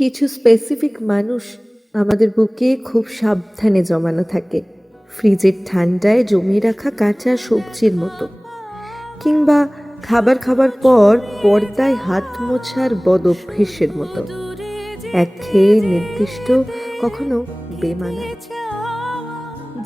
কিছু স্পেসিফিক মানুষ আমাদের বুকে খুব সাবধানে জমানো থাকে। ফ্রিজের ঠান্ডায় জমিয়ে রাখা কাঁচা সবজির মতো। কিংবা খাবার খাবার পর পর্দায় হাত মোছার বদ অভ্যেসের মতো। একঘেয়ে নির্দিষ্ট কখনো বেমানা।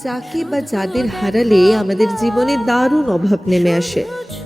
যাকে বা যাদের হারালে আমাদের জীবনে দারুণ অভাব নেমে আসে।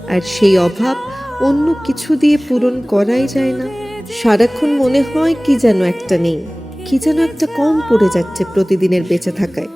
আর সেই অভাব অন্য কিছু দিয়ে পূরণ করাই যায় না। সারাক্ষণ মনে হয় কি যেন একটা নেই, কি যেন একটা কম পড়ে যাচ্ছে প্রতিদিনের বেঁচে থাকায়।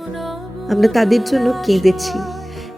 আমরা তাদের জন্য কেঁদেছি,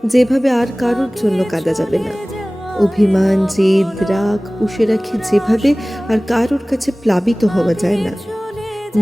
যেভাবে আর কারোর জন্য কাঁদা যাবে না। অভিমান, জেদ, রাগ পুষে রাখি যেভাবে আর কারোর কাছে প্লাবিত হওয়া যায় না।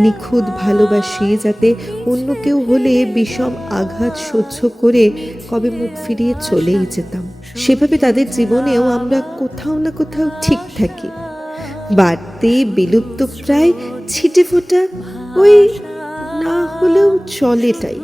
নিখুঁত ভালোবাসি যাতে অন্য কেউ হলে বিষম আঘাত সহ্য করে কবে মুখ ফিরিয়ে চলেই যেতাম। সেভাবে তাদের জীবনেও আমরা কোথাও না কোথাও ঠিক থাকি। বাড়তে বিলুপ্ত প্রায় ছিটে ফোটা ওই না হলেও চলেটাই।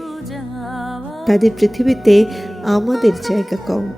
তাদের পৃথিবীতে আমাদের জায়গা কম।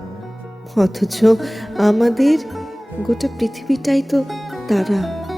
অথচ আমাদের গোটা পৃথিবীটাই তো তারা।